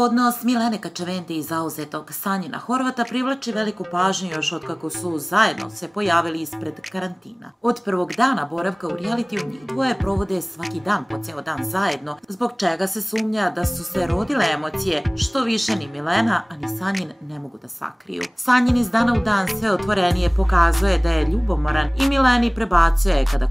Odnos Milene Kačavende i zauzetog Sanjina Horvata privlači veliku pažnju još od kako su zajedno se pojavili ispred karantina. Od prvog dana boravka u realitiju njih dvoje provode svaki dan po ceo dan zajedno, zbog čega se sumnja da su se rodile emocije, što više ni Milena, a ni Sanjin ne mogu da sakriju. Sanjin iz dana u dan sve otvorenije pokazuje da je ljubomoran i Mileni prebacuje kada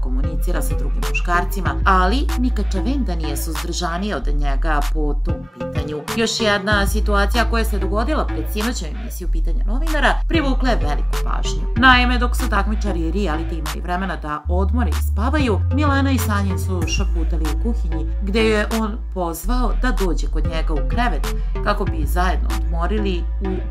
komunicira sa drugim muškarcima, ali ni Kačavenda nije suzdržanija od njega po tom pitanju. Još jedna situacija koja se dogodila pred sinoćom emisiju Pitanja novinara privukla je veliku pažnju. Naime, dok su takmičari reality imali vremena da odmore i spavaju, Milena i Sanjin su šaputali u kuhinji, gde je on pozvao da dođe kod njega u krevet kako bi zajedno odmorili u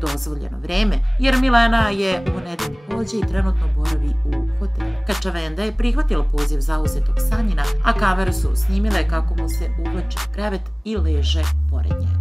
dozvoljeno vreme, jer Milena je u nedeljni pođe i trenutno boravi u hotelu. Kačavenda je prihvatila poziv zauzetog Sanjina, a kamere su snimile kako mu se uvlači krevet i leže pored njega.